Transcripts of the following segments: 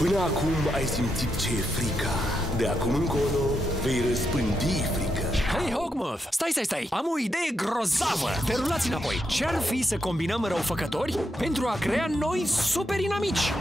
Până acum ai simțit ce e frica. De acum încolo vei răspândi frică. Hei, Hogmoth! Stai, stai, stai! Am o idee grozavă! Derulați înapoi! Ce-ar fi să combinăm răufăcători pentru a crea noi super inamici?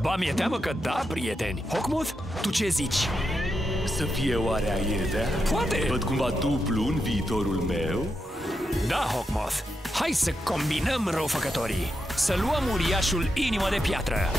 Ba, mi-e teamă că da, prieteni! Hogmoth, tu ce zici? Să fie oare aiedea? Poate! Văd cumva dublu în viitorul meu? Da, Hogmoth! Hai să combinăm răufăcătorii! Să luăm uriașul inimă de piatră!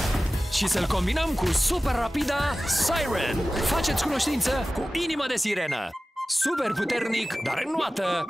Și să-l combinăm cu super rapida Siren! Faceți cunoștință cu inima de sirenă! Super puternic, dar înnoată!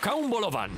Ca un bolovan!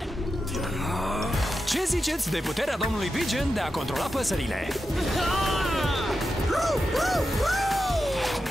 Ce ziceți de puterea domnului Pigeon de a controla păsările?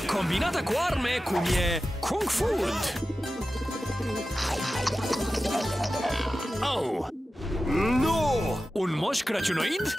Combinată cu arme cum e Kung Fu! Oh! Nu! Un moș crăciunoid?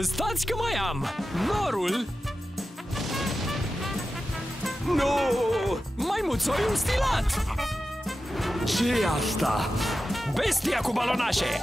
Stați că mai am! Norul! Nu! Maimuțoiul stilat! ce e asta? Bestia cu balonașe!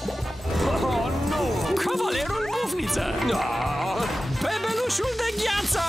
Oh, nu! Cavalerul bufniță! Ah, bebelușul de gheață!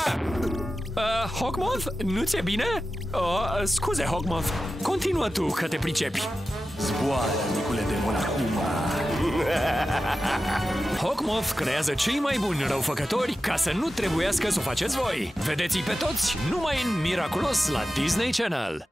Uh, Hogmoth, nu ți-e bine? Uh, scuze, Hogmoth. Continuă tu, că te pricepi. Zboară, micule demon, acum. Hogmoth creează cei mai buni răufăcători ca să nu trebuiască să o faceți voi. Vedeți-i pe toți numai în Miraculos la Disney Channel.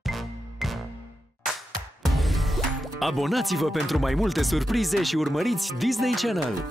Abonați-vă pentru mai multe surprize și urmăriți Disney Channel.